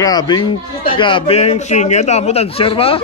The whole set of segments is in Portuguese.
Grabing, grabing singit. Amo dancer ba?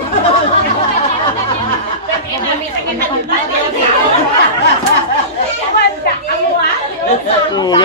Oh,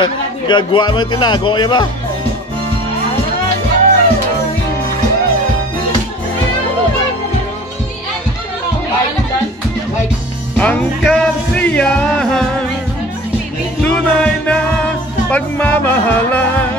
gagawa mo tinago ya ba? Ang kasiyahan Tunay na pagmamahalan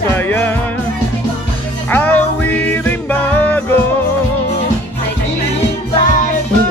saya awiring bago Naghihintay ko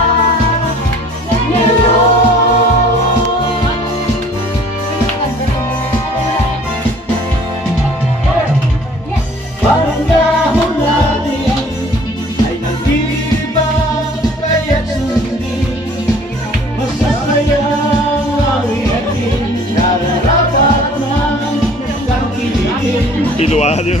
tangkilikin Piluan yun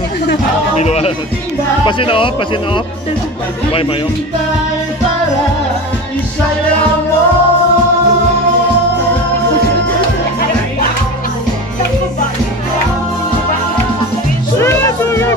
Piluan Pasin off, pasin off Why ba yun?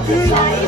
Hintay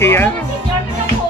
किया?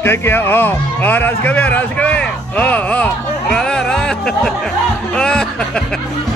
क्या किया? ओ आ राज कवि राज कवि ओ ओ राधा राधा।